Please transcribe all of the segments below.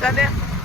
સાથે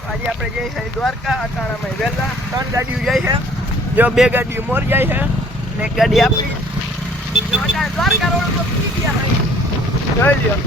આજે આપણે જઈએ છીએ દ્વારકા, અટાણામાં વહેલા. ત્રણ ગાડીઓ જાય છે. જો બે ગાડીઓ મોર જાય છે ને ગાડી આપણી. દ્વારકા રોડ જોઈ લ્યો.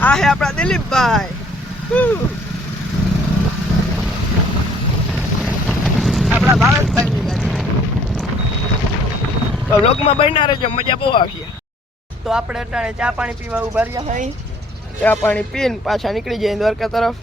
આ છે આપણા દિલીપભાઈ. આપણા ભાવેશભાઈની ગાડી. તો વ્લોગમાં બન્યા રહેજો, મજા બહુ આવશે. તો આપણે અટાણે ચા પાણી પીવા ઊભા રહ્યા અહીં ચા પાણી પીને પાછા નીકળી જઈએ દ્વારકા તરફ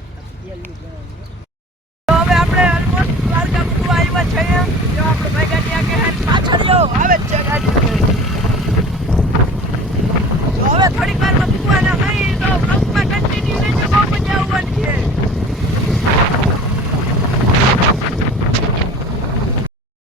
તો હવે આપણે almost દ્વારકા પૂરવા આવ્યા છીએ જો આપણે ભાઈ ગાડી આગે હાથ પાછળ જો આવે જ છે ગાડી તો હવે થોડીક વારમાં પૂરવાના હોય તો બ્લોગમાં કન્ટિન્યુ રહેજો બહુ મજા આવવાની છે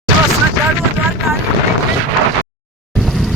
તો શ્રદ્ધાળુઓ દ્વારકા આવી ગઈ છે.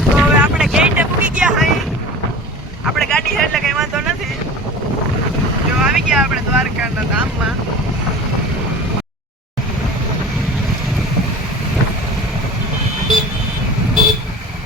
તો હવે આપણે ગેટે પૂગી ગયા હઈ આપણે ગાડી છે એટલે કઈ વાંધો નથી જો આવી ગયા આપણે દ્વારકાના ધામમાં આ હે ગોમતી ઘાટ અને દ્વારકાધીશનું મંદિર આપણે જો દ્વારકે જ પૂગી ગયા હઈ. દ્વારકાનું મંદિર ને ગોમતી ઘાટે પૂગી ગયા હઈ. ટ્રાફિક તો બહુ છે જોઈ લ્યો દર્શન કરી લ્યો તમે સજાના દર્શન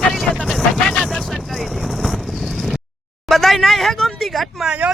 કરી લ્યો બધાય નાય હે ગોમતી ઘાટમાં? જો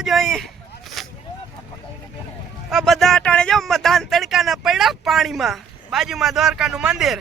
આ બધા અટાણે જો, મધાન તડકાના પડ્યા પાણીમાં. બાજુમાં દ્વારકાનું મંદિર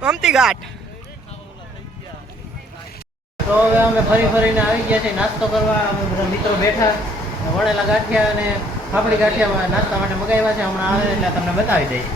ગોમતી ઘાટ તો હવે અમે ફરી ફરીને આવી ગયા છીએ નાસ્તો કરવા. અમે બધા મિત્રો બેઠા. વણેલા ગાંઠિયા અને ફાફડી ગાંઠિયા નાસ્તા માટે મગાવ્યા છે. હમણાં આવે એટલે તમને બતાવી દઈએ.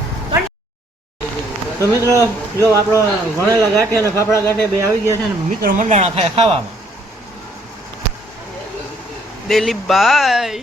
તો મિત્રો જો આપણો વણેલા ગાંઠિયા અને ફાફડા ગાંઠિયા બે આવી ગયા છે ને મિત્રો મંડાણા થાય ખાવામાં. દિલીપભાઈ.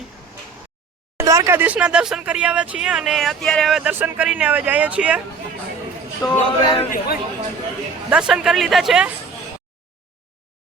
દ્વારકાધીશના દર્શન કરી આવ્યા છીએ અને અત્યારે હવે દર્શન કરીને હવે જઈએ છીએ. તો દર્શન કરી લીધા છે.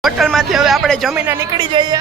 હોટલમાંથી હવે આપણે જમીને નીકળી જઈએ.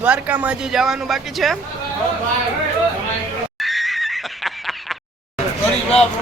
દ્વારકામાં હજી જવાનું બાકી છે.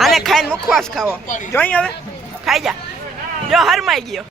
આને ખાઈને મુખવાસ ખાવો. જોઈ હવે. ખાઈ જા. જો હરમાઈ ગયો.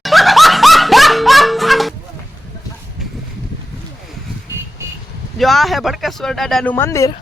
જો આ હે ભડકેશ્વર દાદાનું મંદિર.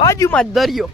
બાજુમાં જ દરિયો.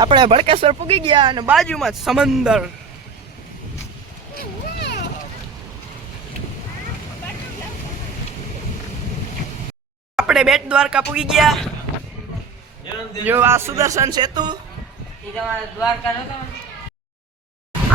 આપણે ભડકેશ્વર પૂગી ગયા અને બાજુમાં જ સમંદર. આપણે બેટ દ્વારકા પૂગી ગયા. જો આ સુદર્શન સેતુ.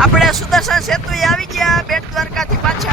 આપણે સુદર્શન સેતુ આવી ગયા બેટ દ્વારકાથી પાછા.